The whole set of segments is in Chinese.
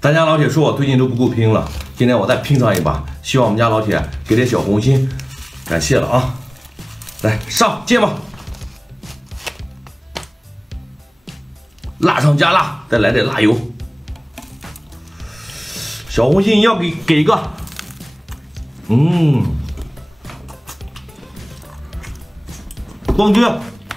咱家老铁说我最近都不够拼了，今天我再拼上一把，希望我们家老铁给点小红心，感谢了啊！来上接吧，辣上加辣，再来点辣油，小红心要给给一个，嗯，光哥，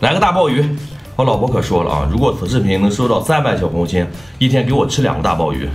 来个大鲍鱼。我老婆可说了啊，如果此视频能收到三百小红心，一天给我吃两个大鲍鱼。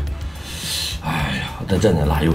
哎呀，再蘸点辣油，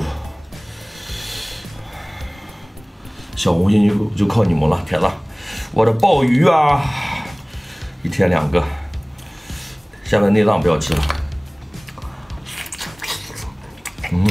小红心就就靠你们了，铁子。我的鲍鱼啊，一天两个，下面内脏不要吃了。嗯，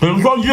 很双击，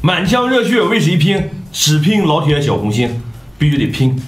满腔热血为谁拼？只拼老铁小红心，必须得拼，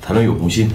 才能有红心。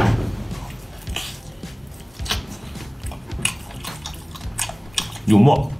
有沫，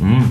嗯，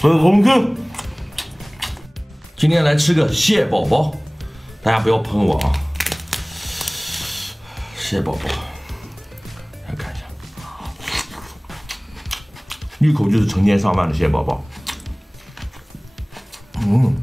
很红心。今天来吃个蟹宝宝，大家不要喷我啊！蟹宝宝。一口就是成千上万的蟹宝宝，嗯，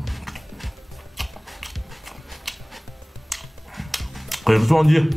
给个双击，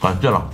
感谢了。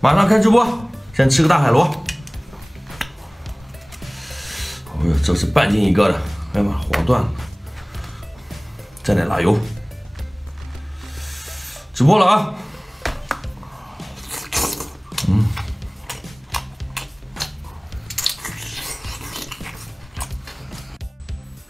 马上开直播，先吃个大海螺。哎呦，这是半斤一个的，哎呀妈，划断了。蘸点辣油，直播了啊！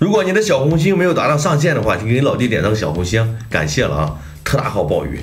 如果你的小红心没有达到上限的话，就给老弟点上个小红心，感谢了啊！特大号鲍鱼，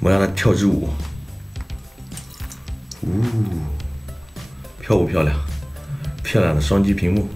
我让他跳支舞，呜，漂不漂亮？漂亮的双击屏幕，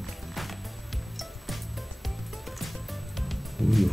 哎呦，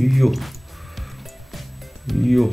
哎呦，哎呦，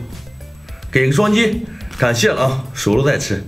给个双击，感谢了啊！熟了再吃，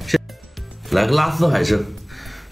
来个拉丝海参，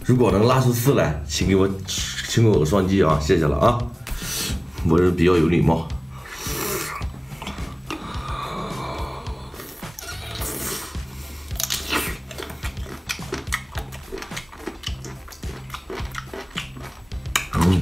如果能拉出丝来，请给我。请给我个双击啊，谢谢了啊！我是比较有礼貌。嗯，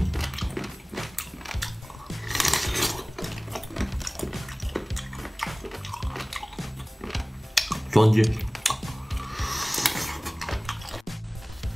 双击。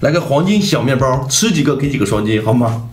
来个黄金小面包，吃几个给几个双击，好吗？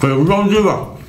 给个双击吧。